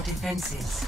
your defenses.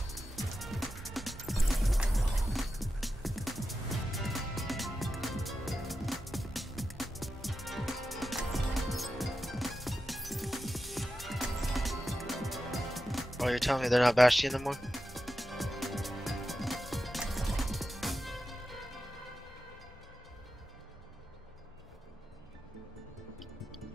Oh, you're telling me they're not Bastion anymore?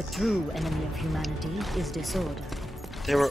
The true enemy of humanity is disorder. They were.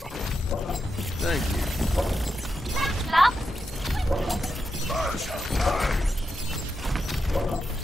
Thank you.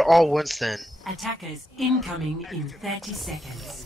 They're all Winston. Attackers incoming in 30 seconds.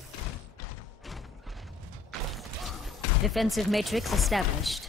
Defensive matrix established.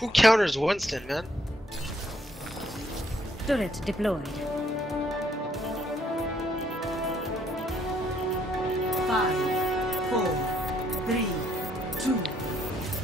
Who counters Winston, man? Turret deployed. Five,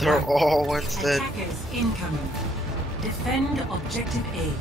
They're all Winston. Attackers incoming. Defend objective A.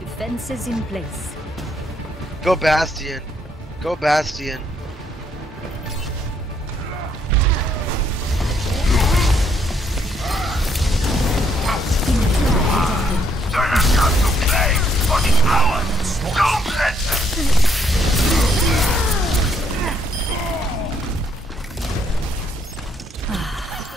Defenses in place. Go Bastion. Go Bastion.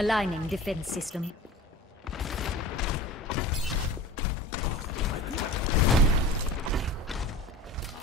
Aligning defense system.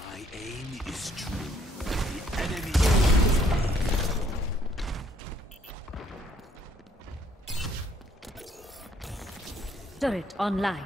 My aim is true. The enemy Turret online.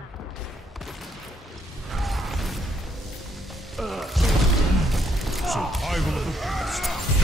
Survival of the fittest.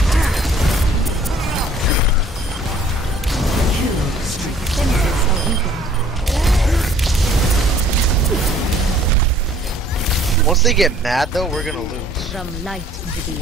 Once they get mad, though, we're gonna lose. From light into being.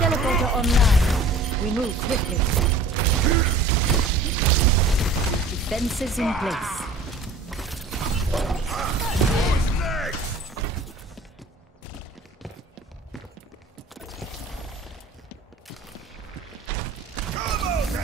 Teleporter online. We move quickly. Defenses in place.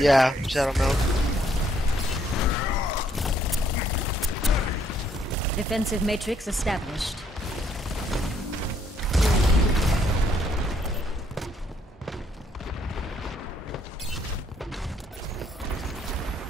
Yeah, Shadow Melt. Defensive matrix established.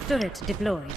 Turret deployed.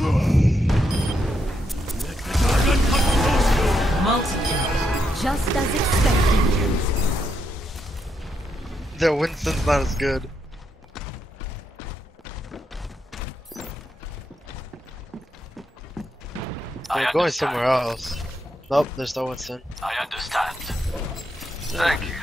Multi-kill. Their Winston's not as good. I They're going understand. somewhere else. Nope, there's no Winston. I understand. Thank you.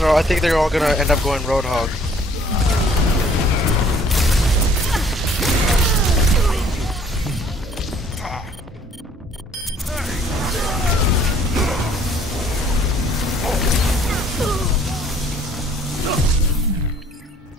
They're all, I think they're all gonna end up going Roadhog.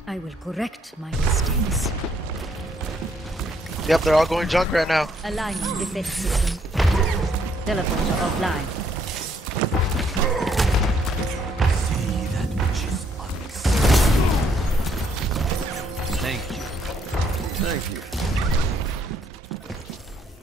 I will correct my mistakes. Yep, they're all going junk right now. Aligning defense system. Teleporter offline.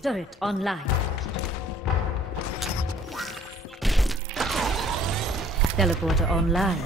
Turret online. Teleporter online.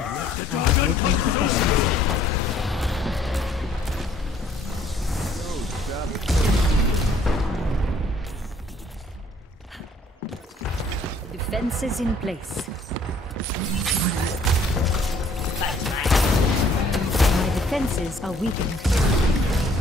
Defenses in place. My defenses are weakened.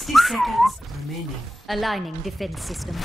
Sixty seconds remaining. Aligning defense system.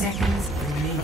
Seconds remaining.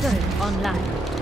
Turret online.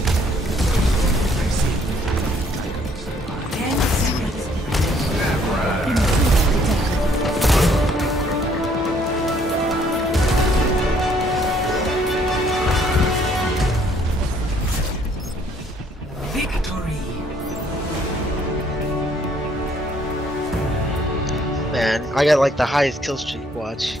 Man, I got like the highest kill streak. Watch.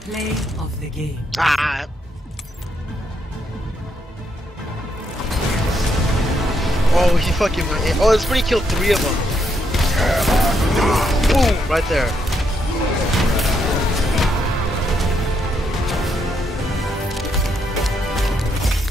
Play of the game. Ah. Oh, he fucking went in. Oh, it's pretty killed three of them. Boom, right there.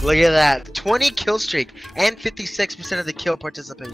Look at that. 20 kill streak and 56% of the kill participation.